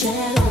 shadow.